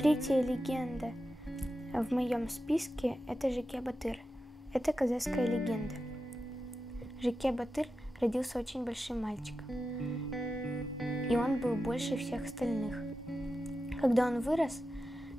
Третья легенда в моем списке – это Жике Батыр. Это казахская легенда. Жике Батыр родился очень большим мальчиком, и он был больше всех остальных. Когда он вырос,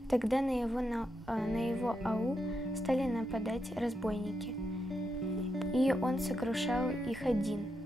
тогда на его, на, э, на его ау стали нападать разбойники, и он сокрушал их один.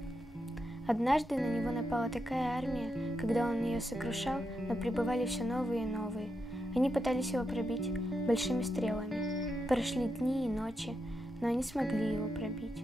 Однажды на него напала такая армия, когда он ее сокрушал, но прибывали все новые и новые. Они пытались его пробить большими стрелами. Прошли дни и ночи, но они смогли его пробить.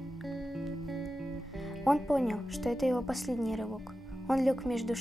Он понял, что это его последний рывок. Он лег между,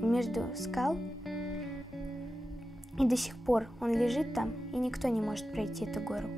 между скал, и до сих пор он лежит там, и никто не может пройти эту гору.